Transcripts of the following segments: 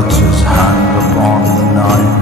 God's hand upon the knife.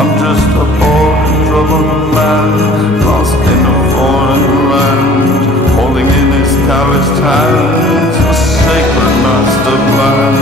I'm just a poor troubled man, lost in a foreign land, holding in his calloused hands a sacred master plan.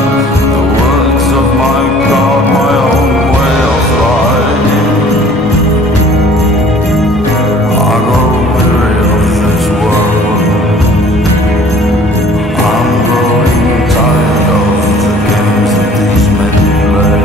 The words of my God, my own way of life. I grow weary of this world. I'm growing tired of the games that these men play.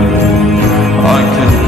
I can't.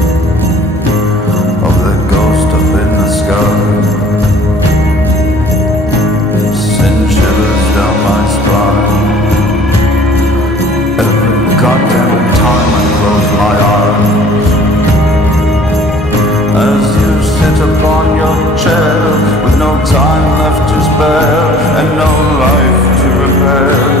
Life to repair.